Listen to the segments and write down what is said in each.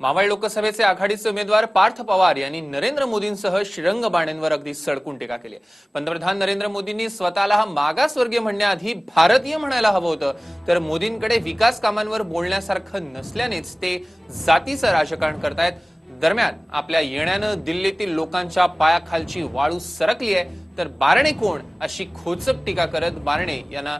मावळ लोकसभेचे आघाडीचे उमेदवार पार्थ पवार यांनी नरेंद्र मोदींसह श्रीरंग बाणेंवर अगदी सडकून टीका केली. आहे. पंतप्रधान नरेंद्र मोदींनी स्वतःला हा मागासवर्गीय म्हणण्याआधी भारतीय म्हणायला हवं होतं. तर मोदींकडे विकास कामांवर बोलण्यासारखं नसल्यानेच ते जातीचं राजकारण करतायत. दरम्यान आपल्या येण्यानं दिल्लीतील लोकांच्या पायाखालची वाळू सरकली आहे तर बारणे कोण अशी खोचक टीका करत बारणे यांना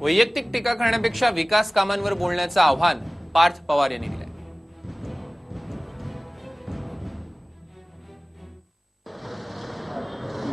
वैयक्तिक टीका करण्यापेक्षा विकास कामांवर बोलण्याचं आव्हान पार्थ पवार यांनी दिलं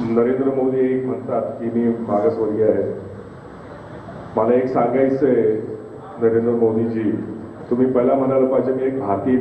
नरेंद्र मोदी एक म्हणतात की मी मागासवर्गीय आहे. मला एक सांगायचं आहे नरेंद्र मोदीजी तुम्ही पहिला म्हणायला पाहिजे मी एक भारतीय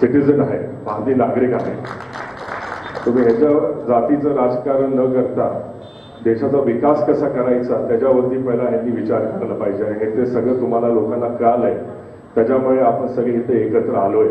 सिटीजन आहे भारतीय नागरिक आहे. तुम्ही ह्याच्या जातीचं राजकारण न करता देशाचा विकास कसा करायचा त्याच्यावरती पहिला ह्यांनी विचार करायला पाहिजे. आणि हे ते सगळं तुम्हाला लोकांना कळालं आहे त्याच्यामुळे आपण सगळे इथे एकत्र आलोय.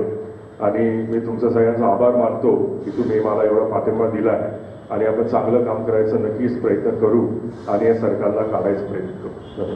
आणि मी तुमचा सगळ्यांचा आभार मानतो की तुम्ही मला एवढा पाठिंबा दिला आहे आणि आपण चांगलं काम करायचं नक्कीच प्रयत्न करू आणि या सरकारला काढायचा प्रयत्न करू.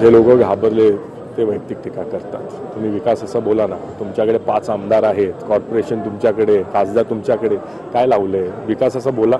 जे लोक घाबरले ते वैयक्तिक टीका करतात. तुम्ही विकास असा बोला ना तुमच्याकडे पाच आमदार आहेत कॉर्पोरेशन तुमच्याकडे खासदार तुमच्याकडे काय लावले विकास असा बोला.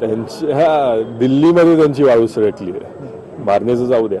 त्यांच्या दिल्लीमध्ये त्यांची वाळू सरकली. आहे मारण्याचं जाऊ द्या.